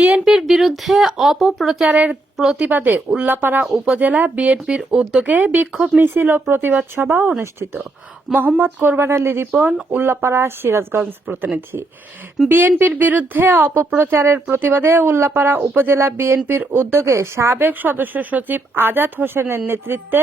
বিএনপির বিরুদ্ধে অপপ্রচারের প্রতিবাদে উল্লাপাড়া উপজেলা বিএনপির উদ্যোগে বিক্ষোভ মিছিল ও প্রতিবাদ সভা অনুষ্ঠিত। মোহাম্মদ কোরবান আলী রিপন, উল্লাপাড়া সিরাজগঞ্জ প্রতিনিধি। বিএনপির বিরুদ্ধে অপপ্রচারের প্রতিবাদে উল্লাপাড়া উপজেলা বিএনপির উদ্যোগে সাবেক সদস্য সচিব আজাদ হোসেনের নেতৃত্বে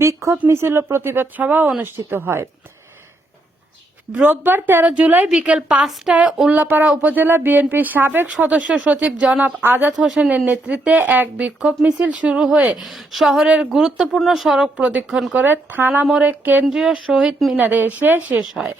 বিক্ষোভ মিছিল ও প্রতিবাদ সভা অনুষ্ঠিত হয়। রোববার তেরো জুলাই বিকেল পাঁচটায় উল্লাপাড়া উপজেলা বিএনপির সাবেক সদস্য সচিব জনাব আজাদ হোসেনের নেতৃত্বে এক বিক্ষোভ মিছিল শুরু হয়ে শহরের গুরুত্বপূর্ণ সড়ক প্রদক্ষিণ করে থানা মোড়ে কেন্দ্রীয় শহীদ মিনারে এসে শেষ হয়।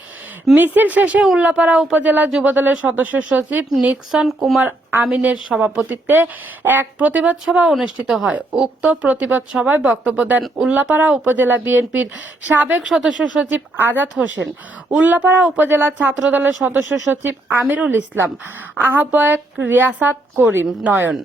মিছিল শেষে উল্লাপাড়া উপজেলা যুবদলের সদস্য সচিব নিক্সন কুমার আমিনের সভাপতিত্বে এক প্রতিবাদ সভা অনুষ্ঠিত হয়। উক্ত প্রতিবাদ সভায় বক্তব্য দেন উল্লাপাড়া উপজেলা বিএনপির সাবেক সদস্য সচিব আজাদ হোসেন। উল্লাপাড়া উপজেলা ছাত্রদলের সদস্য সচিব আমিরুল ইসলাম। আহ্বায়ক রিয়াসাত করিম নয়ন।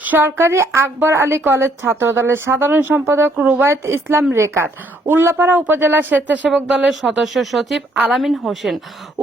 সরকারি আকবর আলী কলেজ ছাত্রদলের সাধারণ সম্পাদক রুবায়ত ইসলাম রেকাত, উল্লাপাড়া উপজেলা স্বেচ্ছাসেবক দলের সদস্য সচিব আলামিন হোসেন,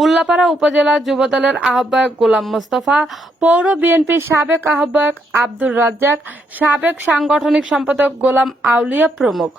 উল্লাপাড়া উপজেলা যুবদলের আহ্বায়ক গোলাম মোস্তফা, পৌর বিএনপির সাবেক আহ্বায়ক আব্দুর রাজ্জাক, সাবেক সাংগঠনিক সম্পাদক গোলাম আউলিয়া প্রমুখ।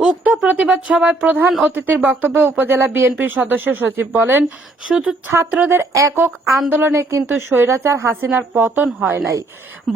উক্ত প্রতিবাদ সভায় প্রধান অতিথির বক্তব্যে উপজেলা বিএনপির সদস্য সচিব বলেন, শুধু ছাত্রদের একক আন্দোলনে কিন্তু স্বৈরাচার হাসিনার পতন হয় নাই।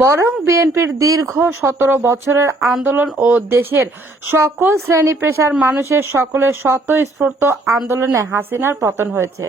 বরং বিএনপির দীর্ঘ সতেরো বছরের আন্দোলন ও দেশের সকল শ্রেণি পেশার মানুষের সকলের স্বতঃস্ফূর্ত আন্দোলনে হাসিনার পতন হয়েছে।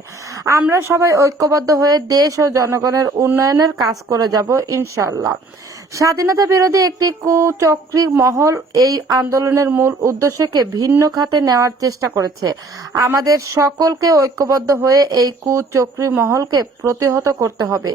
আমরা সবাই ঐক্যবদ্ধ হয়ে দেশ ও জনগণের উন্নয়নের কাজ করে যাব ইনশাল্লাহ স্বাধীনতা বিরোধী একটি কুচক্রী মহল এই আন্দোলনের মূল উদ্দেশ্যকে ভিন্ন খাতে নেওয়ার চেষ্টা করেছে। আমাদের সকলকে ঐক্যবদ্ধ হয়ে এই কুচক্রী মহলকে প্রতিহত করতে হবে।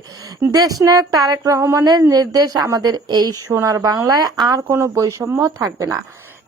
দেশনায়ক তারেক রহমানের নির্দেশ আমাদের এই সোনার বাংলায় আর কোনো বৈষম্য থাকবে না।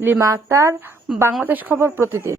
লিমা আক্তার, বাংলাদেশ খবর প্রতিদিন।